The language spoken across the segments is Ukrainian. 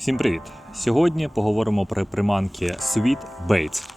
Всім привіт! Сьогодні поговоримо про приманки Sweet Baits.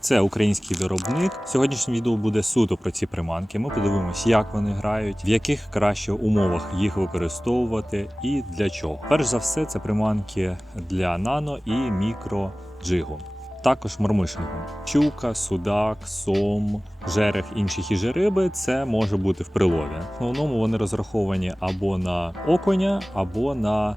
Це український виробник. Сьогоднішнє відео буде суто про ці приманки. Ми подивимось, як вони грають, в яких краще умовах їх використовувати і для чого. Перш за все, це приманки для нано і мікро джигу. Також мормишингу. Щука, судак, сом, жерех, інші хижі це може бути в прилові. В основному вони розраховані або на оконя, або на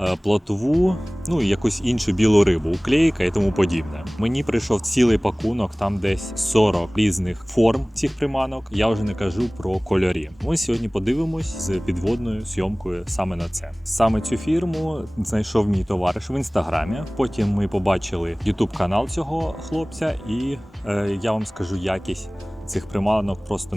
е, плотву, ну і якусь іншу білу рибу, уклейка і тому подібне. Мені прийшов цілий пакунок, там десь 40 різних форм цих приманок. Я вже не кажу про кольорі. Ми сьогодні подивимось з підводною зйомкою саме на це. Саме цю фірму знайшов мій товариш в інстаграмі. Потім ми побачили ютуб канал цього хлопця, і е, я вам скажу якість цих приманок просто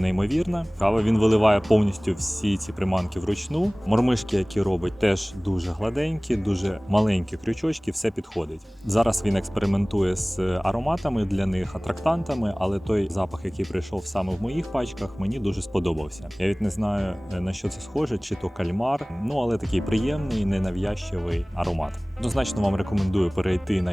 неймовірна. Кава він виливає повністю всі ці приманки вручну. Мормишки, які робить, теж дуже гладенькі, дуже маленькі крючочки, все підходить. Зараз він експериментує з ароматами для них, атрактантами, але той запах, який прийшов саме в моїх пачках, мені дуже сподобався. Я від не знаю е, на що це схоже, чи то кальмар, ну але такий приємний, ненав'язчивий аромат. Однозначно вам рекомендую перейти на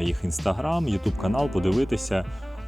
їх інстаграм, ютуб канал, подивитися.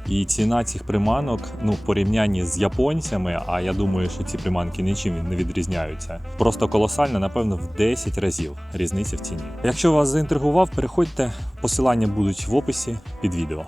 І ціна цих приманок, ну в порівнянні з японцями, а я думаю, що ці приманки нічим не відрізняються. Просто колосальна, напевно, в 10 разів різниця в ціні. Якщо вас заінтригував, переходьте, посилання будуть в описі під відео.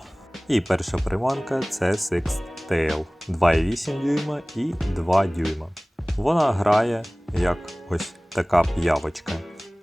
І перша приманка це Six Tail 2,8 дюйма і 2 дюйма. Вона грає як ось така п'явочка.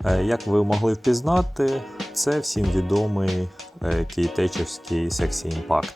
Е, Як ви могли впізнати, це всім відомий е, кейтечівський Sexy Impact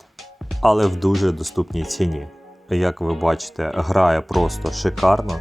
але в дуже доступній ціні. Як ви бачите, грає просто шикарно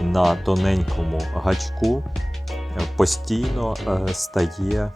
на тоненькому гачку, постійно е, стає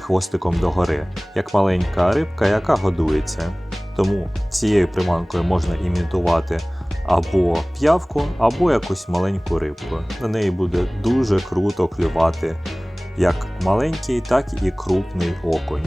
хвостиком догори, як маленька рибка, яка годується. Тому цією приманкою можна імітувати або п'явку, або якусь маленьку рибку. На неї буде дуже круто клювати як маленький, так і крупний окунь.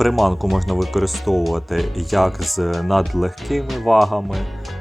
Приманку можна використовувати як з надлегкими вагами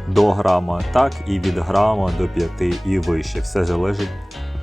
до грама, так і від грама до 5 і вище. Все залежить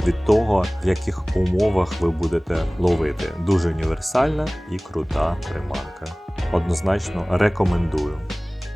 від того, в яких умовах ви будете ловити. Дуже універсальна і крута приманка. Однозначно рекомендую.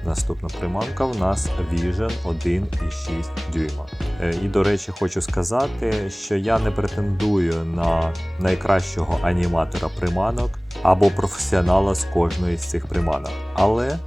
Наступна приманка в нас Vision 1,6 дюйма. Е, І, до речі, хочу сказати, що я не претендую на найкращого аніматора приманок або професіонала з кожної з цих приманок. Але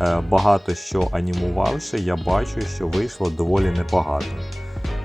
е, багато що анімувавши, я бачу, що вийшло доволі непогано.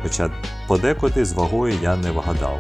Хоча подекуди з вагою я не вгадав.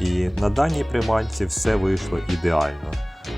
І на даній приманці все вийшло ідеально.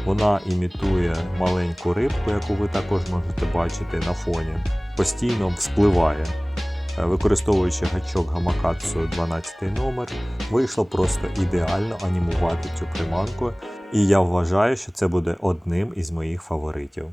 Вона імітує маленьку рибку, яку ви також можете бачити на фоні. Постійно вспливає. Е, Використовуючи гачок Гамакатсу 12 номер, вийшло просто ідеально анімувати цю приманку, і я вважаю, що це буде одним із моїх фаворитів.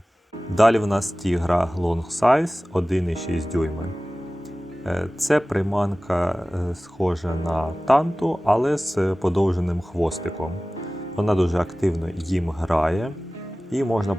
Далі в нас тігра Long Size 1,6 дюйми. Е, Це приманка е, схожа на танту, але з подовженим хвостиком. Вона дуже активно їм грає, і можна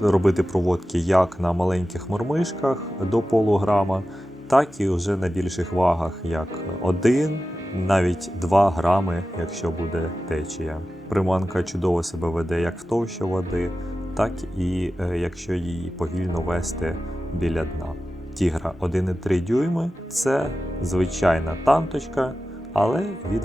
робити проводки як на маленьких мормишках до полуграма, так і вже на більших вагах, як 1, навіть 2 грами, якщо буде течія. Приманка чудово себе веде як в товщі води, так і е, якщо її повільно вести біля дна. Тігра 1,3 дюйми це звичайна танточка, але від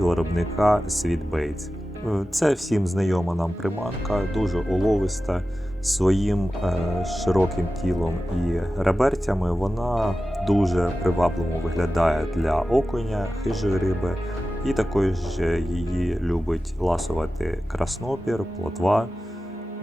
виробника Sweet Baits. Е, Це всім знайома нам приманка, дуже уловиста. Своїм е, широким тілом і реберцями вона дуже привабливо виглядає для окуня, хижої риби, і також її любить ласувати краснопір, плотва,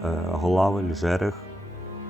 е, голавель, жерех.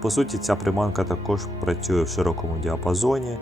По суті, ця приманка також працює в широкому діапазоні.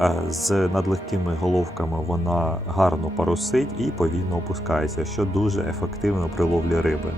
Е, З надлегкими головками вона гарно парусить і повільно опускається, що дуже ефективно при ловлі риби.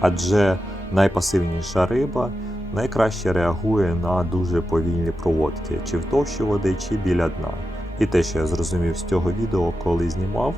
Адже найпасивніша риба найкраще реагує на дуже повільні проводки, чи в товщі води, чи біля дна. І те, що я зрозумів з цього відео, коли знімав,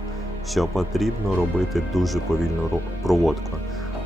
що потрібно робити дуже повільну проводку.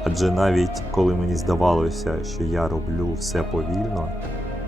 Адже навіть коли мені здавалося, що я роблю все повільно,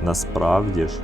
насправді ж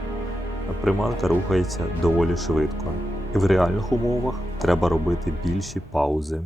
приманка рухається доволі швидко. І в реальних умовах треба робити більші паузи.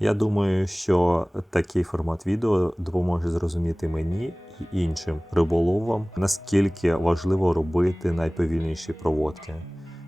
Я думаю, що такий формат відео допоможе зрозуміти мені і іншим риболовам, наскільки важливо робити найповільніші проводки.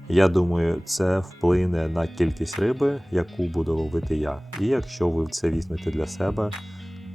Я думаю, це вплине на кількість риби, яку буду ловити я. І якщо ви це візьмете для себе,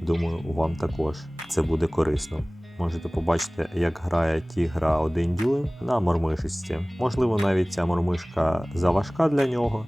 думаю, вам також це буде корисно. Можете побачити, як грає тігра один дюйм на мормишисті. Можливо, навіть ця мормишка заважка для нього,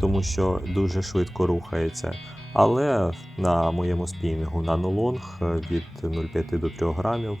тому що дуже швидко рухається. Але на моєму спінінгу нанолонг від 0,5 до 3 грамів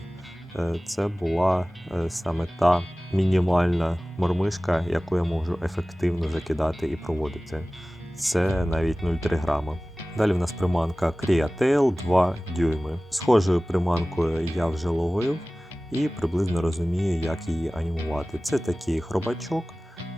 е, це була е, саме та мінімальна мормишка, яку я можу ефективно закидати і проводити. Це навіть 0,3 грама. Далі в нас приманка Creatail 2 дюйми. Схожою приманкою я вже ловив і приблизно розумію, як її анімувати. Це такий хробачок,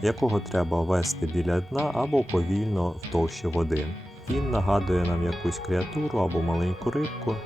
якого треба вести біля дна або повільно в товщі води. Він нагадує нам якусь креатуру або маленьку рибку,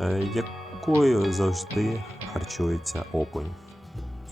е, якою завжди харчується окунь.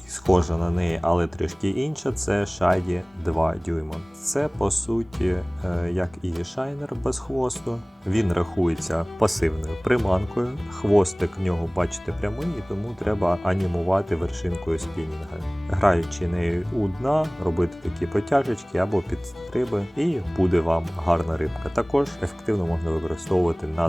Схожа на неї, але трішки інша, це Shady 2 дюйма. Це по суті, е, як і шайнер без хвосту. Він рахується пасивною приманкою. Хвостик в нього, бачите, прямий, і тому треба анімувати вершинкою спінінга. Граючи нею у дна, робити такі потяжечки або підстриби, і буде вам гарна рибка. Також ефективно можна використовувати на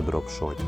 дропшоті.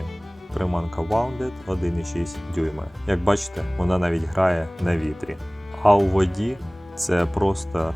Приманка Wounded 1,6 дюйма. Як бачите, вона навіть грає на вітрі. А у воді це просто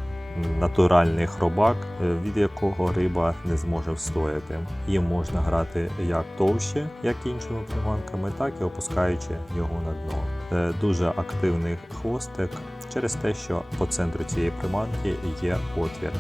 натуральний хробак, від якого риба не зможе встояти. Їм можна грати як товще, як іншими приманками, так і опускаючи його на дно. Е, Дуже активний хвостик через те, що по центру цієї приманки є отвір.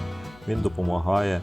Він допомагає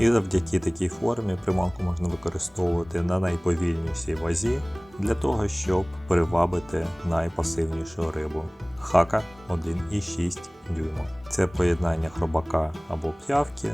і завдяки такій формі приманку можна використовувати на найповільнішій вазі для того, щоб привабити найпасивнішу рибу. Хака 1,6 дюйма. Це поєднання хробака або п'явки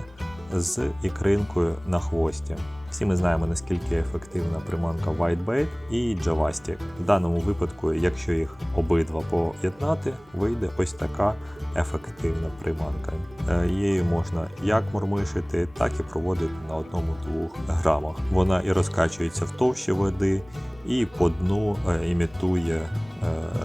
з ікринкою на хвості. Всі ми знаємо, наскільки ефективна приманка Whitebait і Javastic. В даному випадку, якщо їх обидва поєднати, вийде ось така ефективна приманка. Е, Її можна як мормишити, так і проводити на одному-двох грамах. Вона і розкачується в товщі води, і по дну е, імітує е,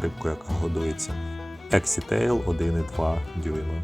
рибку, яка годується. Exitail 1,2 дюйма.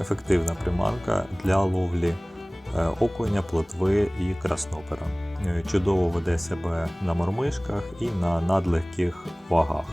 Ефективна приманка для ловлі окуня, плотви і краснопера. Е, Чудово веде себе на мормишках і на надлегких вагах.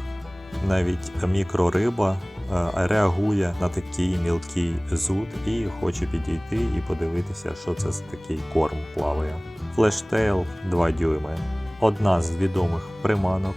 Навіть мікрориба е, реагує на такий мілкий зуд і хоче підійти і подивитися, що це за такий корм плаває. Флештейл 2 дюйми. Одна з відомих приманок.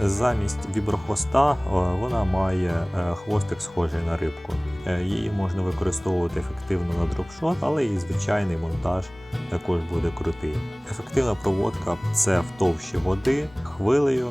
Замість віброхвоста е, вона має е, хвостик схожий на рибку. Е, Її можна використовувати ефективно на дропшот, але і звичайний монтаж також буде крутий. Ефективна проводка це в товщі води, хвилею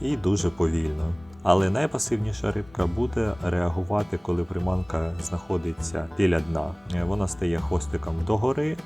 і дуже повільно. Але найпасивніша рибка буде реагувати, коли приманка знаходиться біля дна. Вона стає хвостиком догори,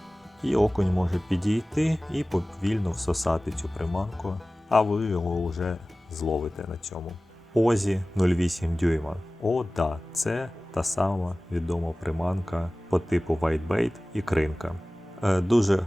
і окунь може підійти і повільно всосати цю приманку, а ви його вже зловите на цьому. Озі 0,8 дюйма. О, да, це та сама відома приманка по типу Whitebait і кринка. Е, Дуже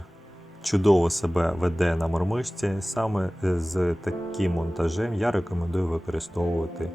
чудово себе веде на мормишці. Саме е, з таким монтажем я рекомендую використовувати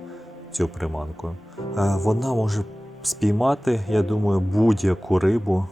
цю приманку. Е, Вона може спіймати, я думаю, будь-яку рибу,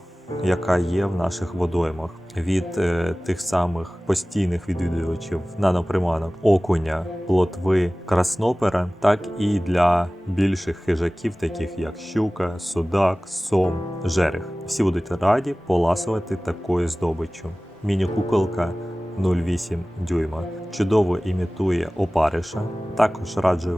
яка є в наших водоймах. Від е, тих самих постійних відвідувачів наноприманок окуня, плотви, краснопера, так і для більших хижаків, таких як щука, судак, сом, жерех. Всі будуть раді поласувати такою здобиччю. Міні-куколка 0,8 дюйма. Чудово імітує опариша. Також раджу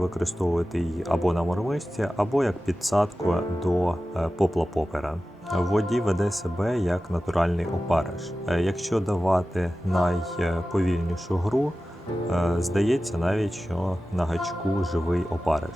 використовувати її або на мормишці, або як підсадку до е, попла-попера. Воді веде себе як натуральний опариш. Е, Якщо давати найповільнішу гру, е, здається навіть, що на гачку живий опариш.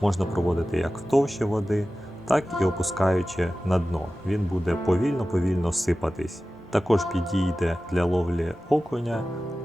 Можна проводити як в товщі води, так і опускаючи на дно. Він буде повільно-повільно сипатись. Також підійде для ловлі окуня,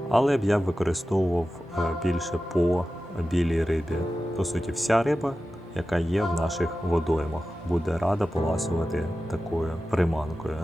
але б я використовував е, більше по білій рибі. По суті, вся риба, яка є в наших водоймах, буде рада поласувати такою приманкою.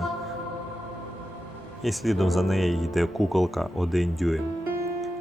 І слідом за нею йде куколка 1 дюйм.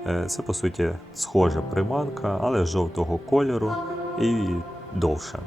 Е, Це по суті схожа приманка, але жовтого кольору і довша.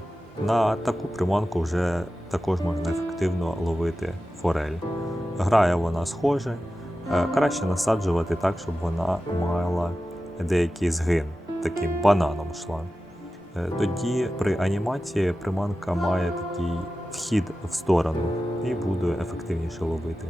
На таку приманку вже також можна ефективно ловити форель. Грає вона схоже, е, краще насаджувати так, щоб вона мала деякий згин, таким бананом йшла. Тоді при анімації приманка має такий вхід в сторону і буде ефективніше ловити.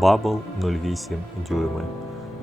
Bubble 0,8 дюйми.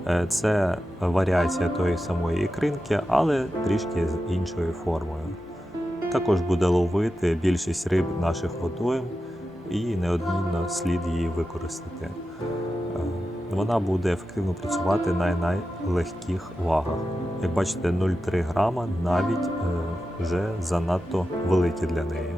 Е, Це варіація тої самої ікринки, але трішки з іншою формою. Також буде ловити більшість риб наших водойм і неодмінно слід її використати. Вона буде ефективно працювати на найлегких вагах. Як бачите, 0,3 грама навіть е, вже занадто великі для неї.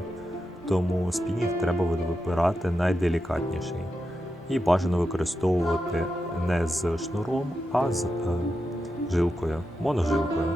Тому спінінг треба вибирати найделікатніший. І бажано використовувати не з шнуром, а з е, жилкою, моножилкою.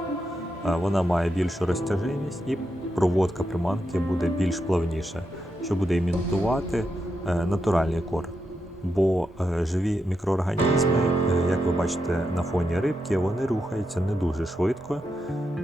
Е, Вона має більшу розтяжимість і проводка приманки буде більш плавніша, що буде імітувати натуральний корм. Бо е, живі мікроорганізми, е, як ви бачите на фоні рибки, вони рухаються не дуже швидко,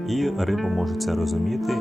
і риба може це розуміти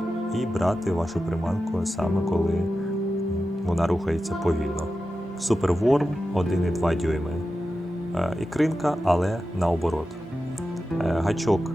і брати вашу приманку саме коли вона рухається повільно. Суперворм 1,2 дюйми. Е, Ікринка, але наоборот. Гачок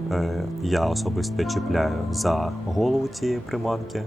я особисто чіпляю за голову цієї приманки,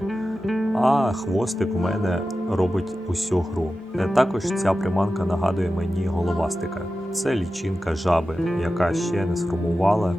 а хвостик у мене робить усю гру. Е, Також ця приманка нагадує мені головастика. Це лічинка жаби, яка ще не сформувала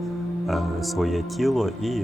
е, своє тіло і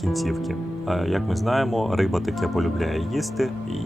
кінцівки. Е, Як ми знаємо, риба таке полюбляє їсти і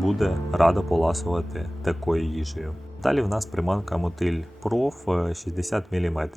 буде рада поласувати такою їжею. Далі в нас приманка мотиль проф е, 60 мм.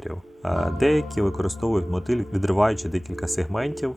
Деякі використовують мотиль, відриваючи декілька сегментів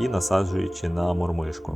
і насаджуючи на мормишку.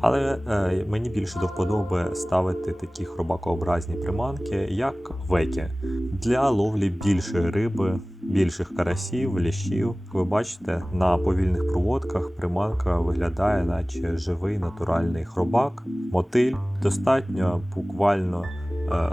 Але е, мені більше до вподоби ставити такі хробакообразні приманки, як векі, для ловлі більшої риби, більших карасів, лящів. Як ви бачите, на повільних проводках приманка виглядає, наче живий натуральний хробак, мотиль. Достатньо буквально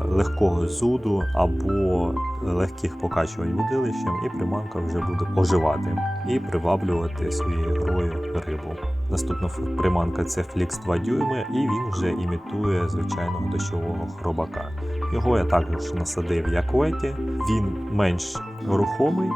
легкого зуду або легких покачувань вудилищем, і приманка вже буде оживати і приваблювати своєю грою рибу. Наступна приманка це Flix 2 дюйми, і він вже імітує звичайного дощового хробака. Його я також насадив як веті. Він менш рухомий,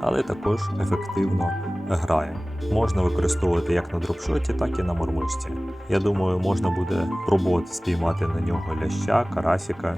але також ефективно грає. Можна використовувати як на дропшоті, так і на мормишці. Я думаю, можна буде пробувати спіймати на нього ляща, карасіка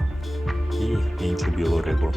і іншу білу рибу.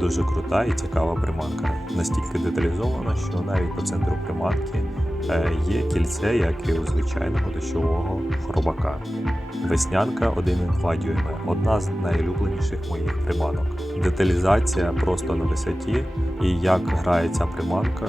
Дуже крута і цікава приманка. Настільки деталізована, що навіть по центру приманки е, є кільце, як і у звичайного дощового хробака. Веснянка 1,2 дюйми одна з найулюбленіших моїх приманок. Деталізація просто на висоті, і як грає ця приманка,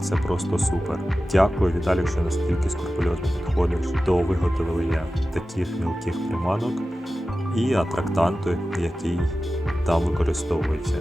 це просто супер. Дякую, Віталію, що настільки скрупульозно підходиш до виготовлення таких мілких приманок і атрактанту, який там використовується.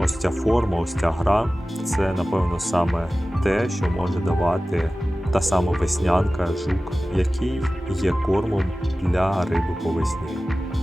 Ось ця форма, ось ця гра це напевно саме те, що може давати та сама веснянка, жук, який є кормом для риби по весні.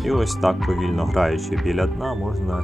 І ось так повільно граючи біля дна, можна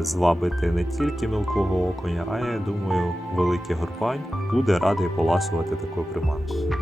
звабити не тільки мілкого окуня, а я думаю, великий горбань буде радий поласувати такою приманкою.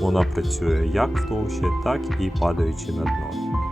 Вона працює як в товщі, так і падаючи на дно.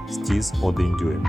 Стіз 1 дюйм.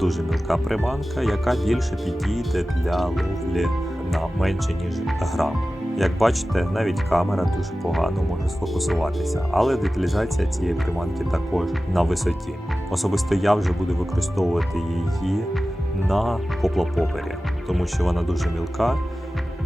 Дуже мілка приманка, яка більше підійде для ловлі на менше ніж грам. Як бачите, навіть камера дуже погано може сфокусуватися, але деталізація цієї приманки також на висоті. Особисто я вже буду використовувати її на поплапопері, тому що вона дуже мілка,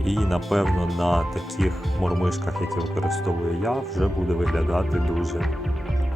і напевно на таких мормишках, які використовую я, вже буде виглядати дуже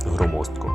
громоздко.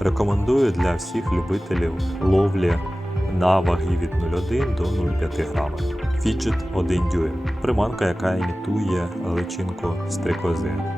Рекомендую для всіх любителів ловлі на ваги від 0,1 до 0,5 грама. Фіджет 1 дюйм. Приманка, яка імітує личинку стрикози.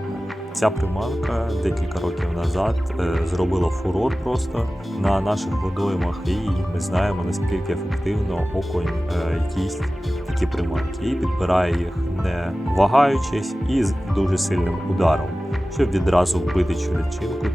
Ця приманка декілька років назад е, зробила фурор просто на наших водоймах, і ми знаємо наскільки ефективно окунь е, їсть такі приманки і підбирає їх не вагаючись і з дуже сильним ударом, щоб відразу вбити цю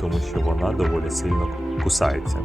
тому що вона доволі сильно кусається.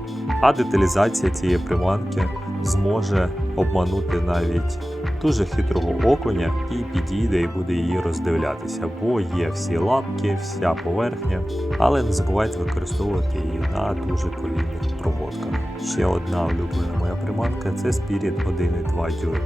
А деталізація цієї приманки зможе обманути навіть дуже хитрого окуня і підійде і буде її роздивлятися, бо є всі лапки, вся поверхня, але не забувайте використовувати її на дуже повільних проводках. Ще одна улюблена моя приманка це Spirit 1,2 дюйми.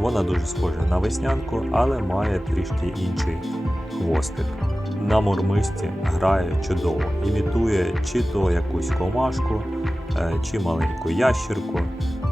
Вона дуже схожа на веснянку, але має трішки інший хвостик. На мормисті грає чудово, імітує чи то якусь комашку, е, чи маленьку ящірку,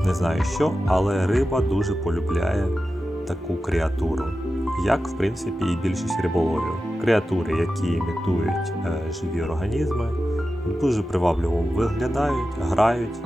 не знаю що, але риба дуже полюбляє таку креатуру, як в принципі і більшість риболовів. Креатури, які імітують е, живі організми, дуже привабливо виглядають, грають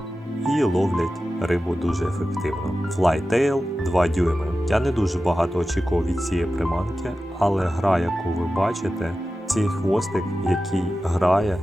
і ловлять рибу дуже ефективно. Flytail 2 дюйми. Я не дуже багато очікував від цієї приманки, але гра, яку ви бачите, цей хвостик, який грає,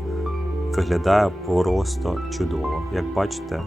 виглядає просто чудово. Як бачите,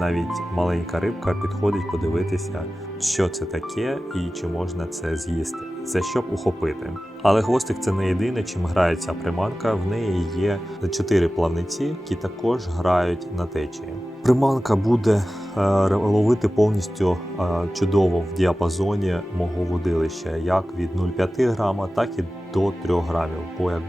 навіть маленька рибка підходить подивитися, що це таке і чи можна це з'їсти. Це щоб ухопити. Але хвостик це не єдине, чим грає ця приманка. В неї є чотири плавниці, які також грають на течії. Приманка буде е, ловити повністю е, чудово в діапазоні мого вудилища, як від 0,5 грама, так і до 3 грамів. Бо, як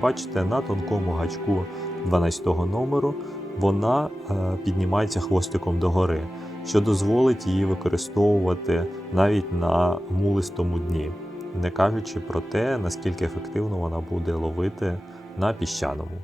бачите, на тонкому гачку 12 номеру вона е, піднімається хвостиком догори, що дозволить її використовувати навіть на мулистому дні, не кажучи про те, наскільки ефективно вона буде ловити на піщаному.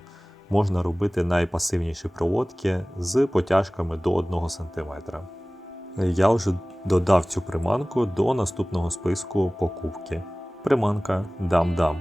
Можна робити найпасивніші проводки з потяжками до 1 см. Я вже додав цю приманку до наступного списку покупки. Приманка Дам-Дам.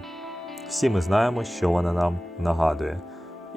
Всі ми знаємо, що вона нам нагадує,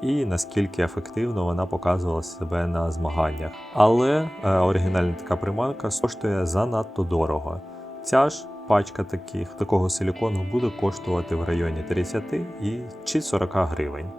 і наскільки ефективно вона показувала себе на змаганнях. Але е, оригінальна така приманка коштує занадто дорого. Ця ж пачка таких, такого силікону буде коштувати в районі 30 і чи 40 гривень.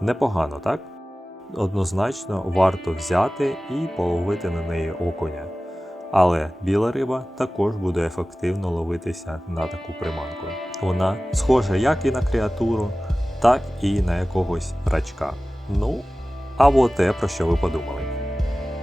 Непогано, так? Однозначно варто взяти і половити на неї окуня. Але біла риба також буде ефективно ловитися на таку приманку. Вона схожа як і на креатуру, так і на якогось рачка. Ну, або те, про що ви подумали.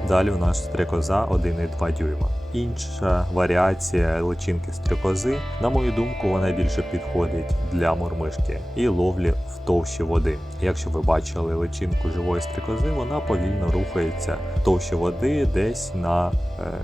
Далі у нас стрекоза 1,2 дюйма. Інша варіація личинки стрекози, на мою думку, вона більше підходить для мормишки і ловлі в товщі води. Якщо ви бачили личинку живої стрекози, вона повільно рухається в товщі води десь на е,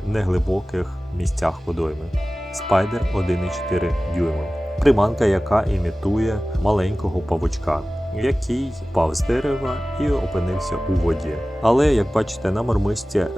неглибоких місцях водойми. Спайдер 1,4 дюйма. Приманка, яка імітує маленького павучка який впав з дерева і опинився у воді. Але, як бачите, на мормисті е,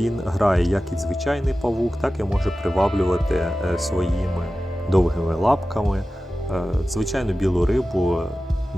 він грає як і звичайний павук, так і може приваблювати е, своїми довгими лапками. Е, звичайну білу рибу.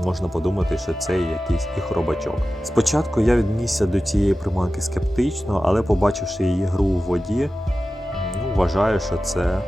Можна подумати, що це якийсь і хробачок. Спочатку я віднісся до цієї приманки скептично, але побачивши її гру у воді, ну, вважаю, що це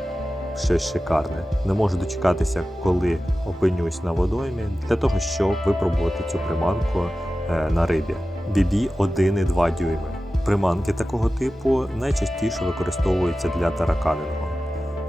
щось шикарне. Не можу дочекатися, коли опинюсь на водоймі, для того, щоб випробувати цю приманку е, на рибі. BB 1,2 дюйми. Приманки такого типу найчастіше використовуються для тараканингу.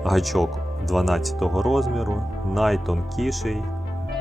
Гачок 12 розміру, найтонкіший,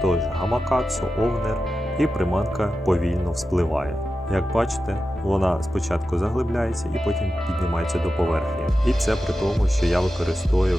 тож гамакацу, овнер, і приманка повільно вспливає. Як бачите, вона спочатку заглибляється і потім піднімається до поверхні. І це при тому, що я використовую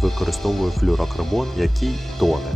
використовую флюрокарбон, який тоне.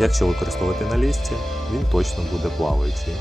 Якщо використовувати на лісці, він точно буде плаваючий.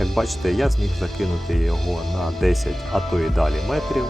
Як бачите, я зміг закинути його на 10, а то і далі метрів,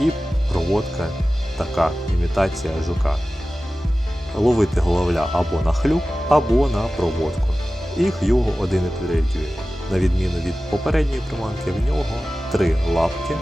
і проводка така імітація жука. Ловити головля або на хлюп, або на проводку. І х'юго 1,3 дюйма. На відміну від попередньої приманки, в нього три лапки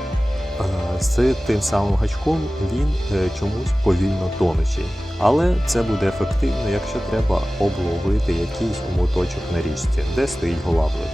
з тим самим гачком він е, чомусь повільно тонучий. Але це буде ефективно, якщо треба обловити якийсь моточок на річці, де стоїть голавлик,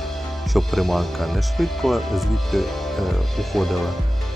щоб приманка не швидко звідти е, уходила,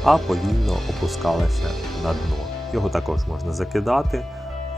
а повільно опускалася на дно. Його також можна закидати,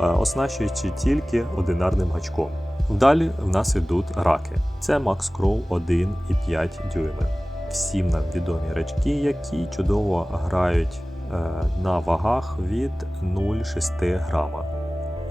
е, оснащуючи тільки одинарним гачком. Далі в нас йдуть раки. Це Max Crow 1,5 дюйми всім нам відомі рачки, які чудово грають е, на вагах від 0,6 грама.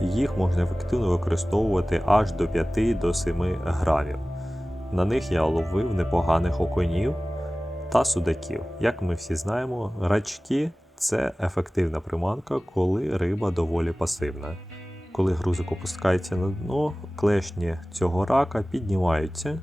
Їх можна ефективно використовувати аж до 5-7 грамів. На них я ловив непоганих оконів та судаків. Як ми всі знаємо, рачки це ефективна приманка, коли риба доволі пасивна. Коли грузик опускається на дно, клешні цього рака піднімаються,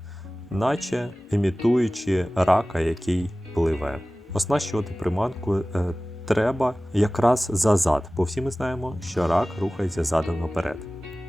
наче імітуючи рака, який пливе. Оснащувати приманку е, треба якраз за зад, бо всі ми знаємо, що рак рухається задом наперед.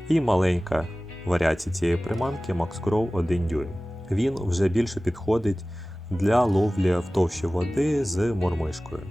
І маленька варіація цієї приманки Max Crow 1 дюйм. Він вже більше підходить для ловлі в товщі води з мормишкою.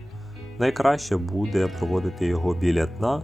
Найкраще буде проводити його біля дна,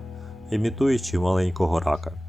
імітуючи маленького рака.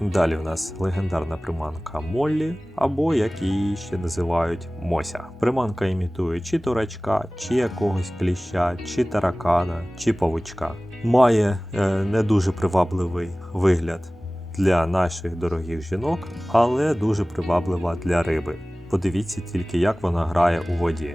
Далі в нас легендарна приманка Моллі, або як її ще називають Мося. Приманка імітує чи турачка, чи якогось кліща, чи таракана, чи павучка. Має е, не дуже привабливий вигляд для наших дорогих жінок, але дуже приваблива для риби. Подивіться тільки, як вона грає у воді.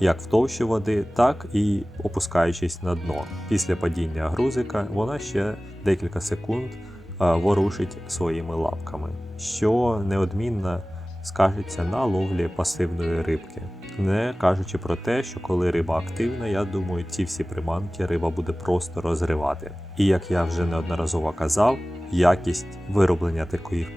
Як в товщі води, так і опускаючись на дно. Після падіння грузика вона ще декілька секунд ворушить своїми лапками, що неодмінно скажеться на ловлі пасивної рибки. Не кажучи про те, що коли риба активна, я думаю, ці всі приманки риба буде просто розривати. І як я вже неодноразово казав, якість вироблення таких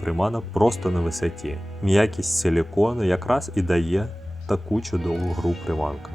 приманок просто на висоті. М'якість силікону якраз і дає таку чудову гру приманка.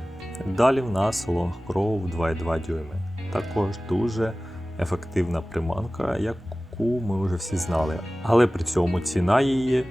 Далі в нас Crow 2,2 дюйми. Також дуже ефективна приманка, яку ми вже всі знали. Але при цьому ціна її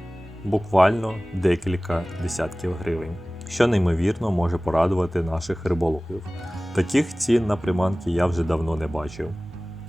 буквально декілька десятків гривень, що неймовірно може порадувати наших риболовів. Таких цін на приманки я вже давно не бачив.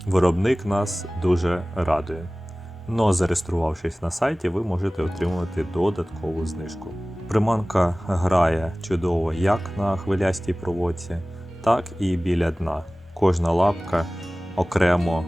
Виробник нас дуже радує. Но зареєструвавшись на сайті, ви можете отримувати додаткову знижку. Приманка грає чудово як на хвилястій проводці, так і біля дна. Кожна лапка окремо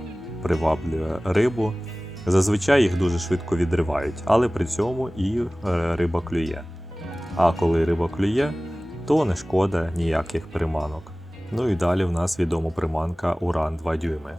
приваблює рибу. Зазвичай їх дуже швидко відривають, але при цьому і е, риба клює. А коли риба клює, то не шкода ніяких приманок. Ну і далі в нас відома приманка Уран 2 дюйми.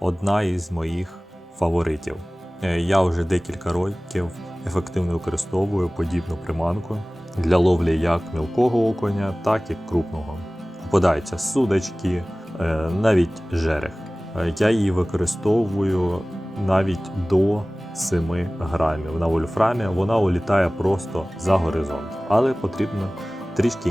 Одна із моїх фаворитів. Е, Я вже декілька років ефективно використовую подібну приманку для ловлі як мілкого окуня, так і крупного. Попадаються судачки, е, навіть жерех. Е, Я її використовую навіть до 7 грамів. На вольфрамі вона улітає просто за горизонт, але потрібно трішки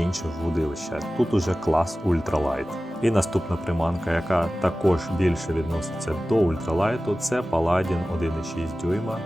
інше вудилище. Тут уже клас ультралайт. І наступна приманка, яка також більше відноситься до ультралайту, це Paladin 1,6 дюйма,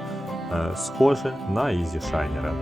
е, схоже на Easy Shiner.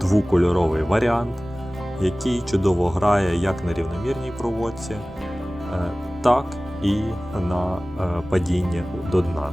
Двукольоровий варіант, який чудово грає як на рівномірній проводці, е, так і на е, падінні до дна.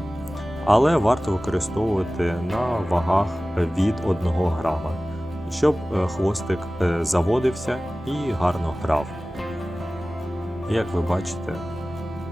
Але варто використовувати на вагах від 1 грама, щоб е, хвостик е, заводився і гарно грав. Як ви бачите,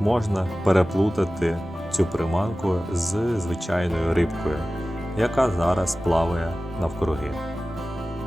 можна переплутати цю приманку з звичайною рибкою, яка зараз плаває навкруги.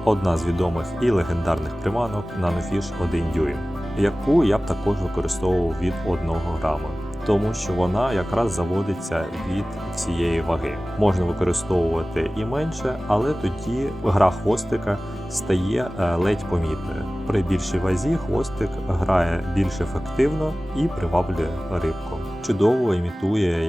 Одна з відомих і легендарних приманок Nanofish 1 дюйм, яку я б також використовував від 1 грама, тому що вона якраз заводиться від цієї ваги. Можна використовувати і менше, але тоді гра хвостика стає е, ледь помітною. При більшій вазі хвостик грає більш ефективно і приваблює рибку. Чудово імітує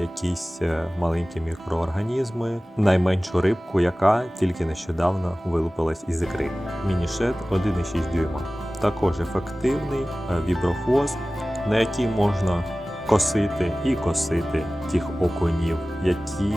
якісь е, маленькі мікроорганізми, найменшу рибку, яка тільки нещодавно вилупилась із ікри. Мінішет 1,6 дюйма. Також ефективний е, на який можна косити і косити тих окунів, які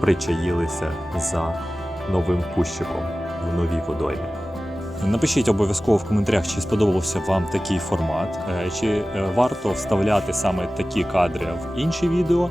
причаїлися за новим кущиком в новій водоймі. Напишіть обов'язково в коментарях, чи сподобався вам такий формат, е, чи е, варто вставляти саме такі кадри в інші відео.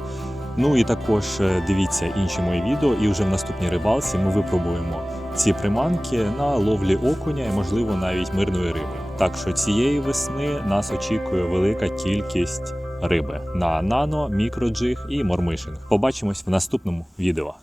Ну і також дивіться інші мої відео, і вже в наступній рибалці ми випробуємо ці приманки на ловлі окуня і, можливо, навіть мирної риби. Так що цієї весни нас очікує велика кількість риби на нано, мікроджиг і мормишинг. Побачимось в наступному відео.